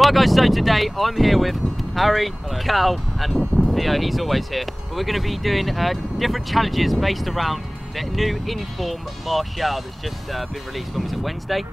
Right guys, so today I'm here with Harry, Hello. Cal and Theo, he's always here. But we're going to be doing uh, different challenges based around the new Inform Martial that's just uh, been released, when was it, Wednesday?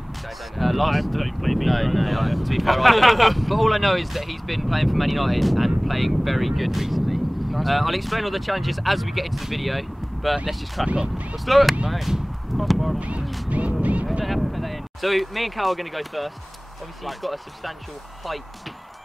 Uh, last, I don't play no, no, uh, to be fair, I- but all I know is that he's been playing for Man United and playing very good recently. Nice. Uh, I'll explain all the challenges as we get into the video, but let's just crack on. Let's do it. So me and Cal are going to go first. Obviously, Right. he's got a substantial height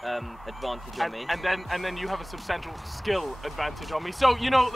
um, advantage on And, me. and then and then you have a substantial skill advantage on me. So you know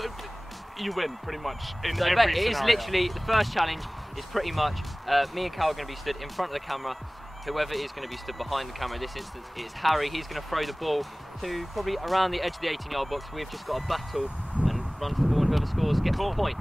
you win pretty much in So every bet it is scenario. literally the first challenge is pretty much uh, me and Cal are going to be stood in front of the camera. Whoever is going to be stood behind the camera in this instance is Harry. He's going to throw the ball to probably around the edge of the 18 yard box. We've just got a battle and run to the ball and whoever scores gets Cool. the point.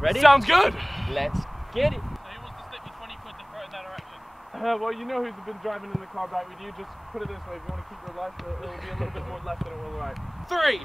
Ready? Sounds good. Let's get it. Who wants to slip me 20 quid to throw in that direction? Uh, well, you know who's been driving in the car back with you. Just put it this way: if you want to keep your life, it'll, it'll be a little bit more left than it will right. Three,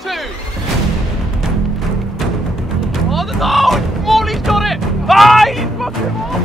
two. Oh, the no! Morley's got it! Ah, he's fucking off!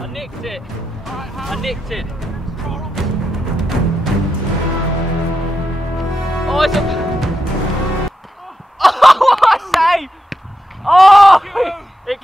I nicked it. I nicked it.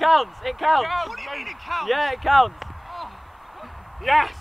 Oh! It counts. It counts. What do you mean it counts? Yeah, it counts. Yes!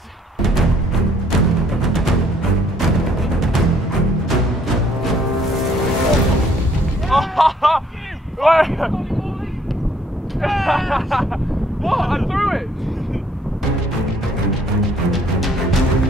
what? I threw it!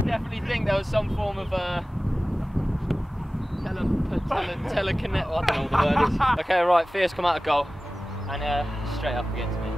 Definitely think there was some form of uh, tele, tele, telekinet. Oh, I don't know what the word is. Okay, right. Theo's come out of goal and uh, straight up against me.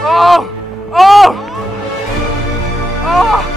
Oh! Oh! Oh!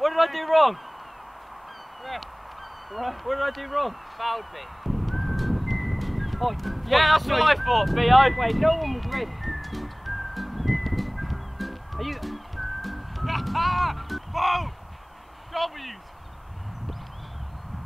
What did I do wrong? What did I do wrong? Fouled me. Oh, yeah, that's what I thought, Theo. Wait, no one was ready. Are you? Boom! W's!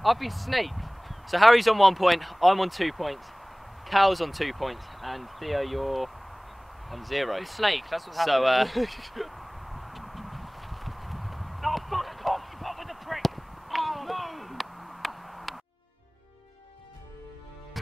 I've been snaked. So Harry's on one point, I'm on two points, Cal's on two points, and Theo, you're on zero. I'm snaked. That's what's So, happening. uh,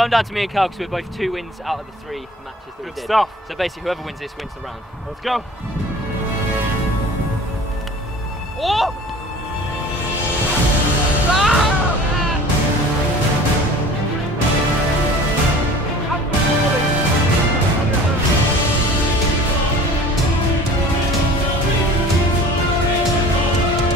come down to me and Cal because we're both two wins out of the three matches that we Good did. stuff. So basically, whoever wins this wins the round. Let's go. Oh!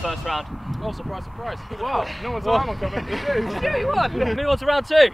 First round. oh, surprise, surprise. Wow, no one's on coming. Yeah, you won. Move on to round two.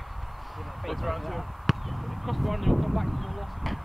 What's round two? Must run, you'll come back to.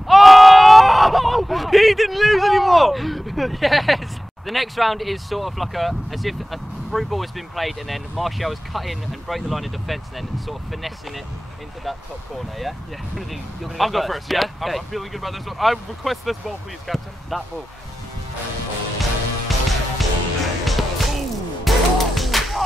Oh! He didn't lose anymore! yes. The next round is sort of like a as if a through ball has been played and then Martial has cut in and broke the line of defence and then sort of finessing it into that top corner. Yeah. Yeah. You're gonna do, you're gonna I'll go first, yeah. I'm, Okay. I'm feeling good about this one. I request this ball, please, Captain. That ball.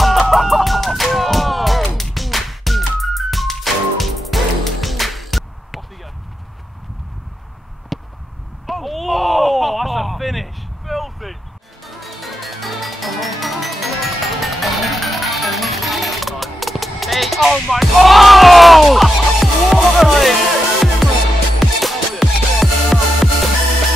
Off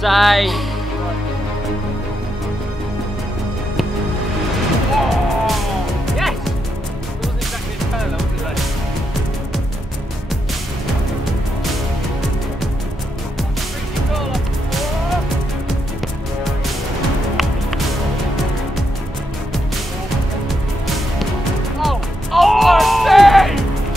Say.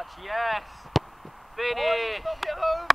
Touch, yes! Finish! Stop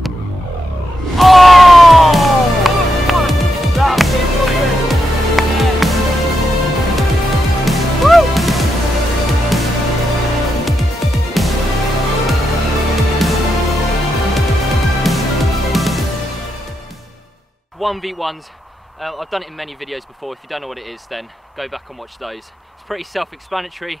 1v1s. Uh, I've done it in many videos before. If you don't know what it is, then go back and watch those. It's pretty self-explanatory.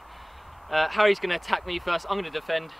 Uh, Harry's gonna attack me first. I'm gonna defend.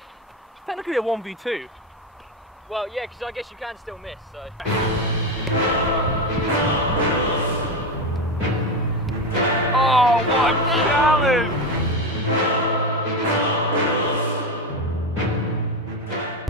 Technically a 1v2. Well, yeah, because I guess you can still miss, so. Oh, what challenge!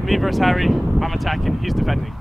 Me versus Harry, I'm attacking, he's defending.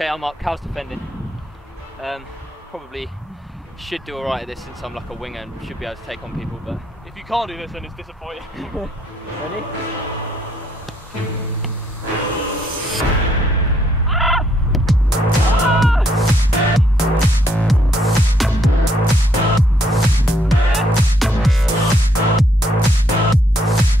Okay, I'm up. Cal's defending. Um, probably should do alright at this since I'm like a winger and should be able to take on people, but. If you can't do this, then it's disappointing. Ready?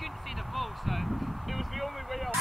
Couldn't see the ball, so. It was the only way out.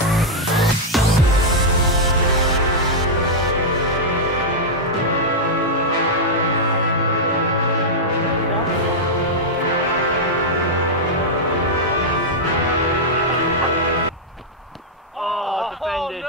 Oh, oh, oh defended.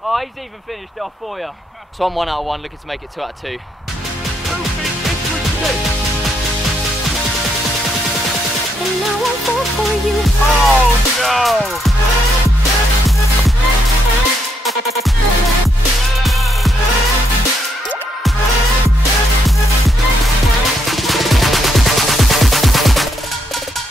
Oh, he's even finished off for you. So I'm one out of one, looking to make it two out of two. And now I fall for you. Oh no!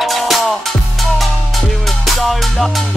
Oh, he was so lucky.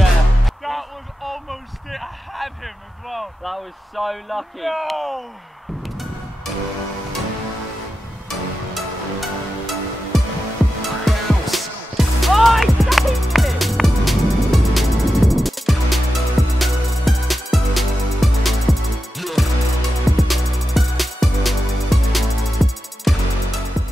That was almost it. I had him as well. That was so lucky. No!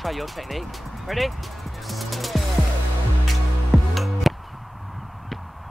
Try your technique? Ready?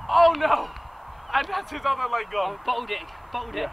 Oh no! And that's his other leg gone. Oh, bottled it, bottled it.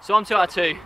So I'm two out of two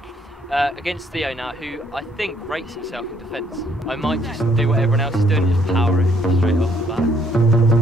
uh, against Theo now, who I think rates himself in defence. I might just do what everyone else is doing just power it straight off the bat.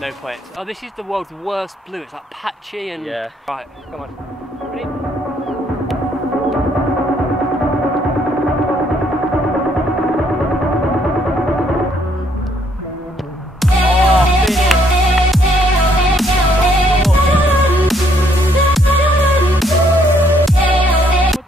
No points. Oh, this is the world's worst blue. It's like patchy and. Yeah. Right, come on. Ready?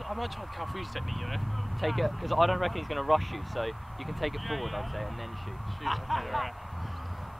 I might try the Calfreeze technique, you know? Take it, because I don't reckon he's going to rush you, so you can take it forward, I'd say, and then shoot. Shoot, okay, alright.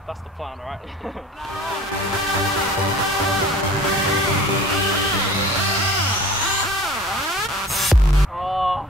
That's the plan, alright? Oh.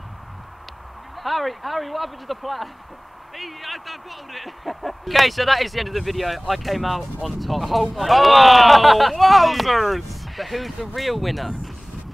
Harry, Harry, what happened to the plan? I, I bottled it! Okay, so that is the end of the video. I came out on top. Oh, Oh, wowzers! But who's the real winner?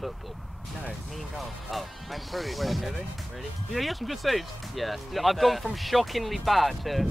Football. No, me and Carl. Oh, I'm through. okay. Really? Yeah, you had some good saves. Yeah. Look, I've gone from shockingly bad to.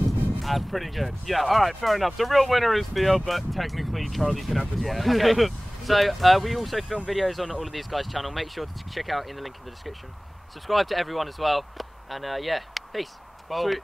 Uh, pretty good. Yeah, alright, fair enough. The real winner is Theo, but technically Charlie can have this one. Okay. So uh, we also film videos on all of these guys' channel. Make sure to check out in the link in the description. Subscribe to everyone as well. And uh, yeah, peace. Sweet.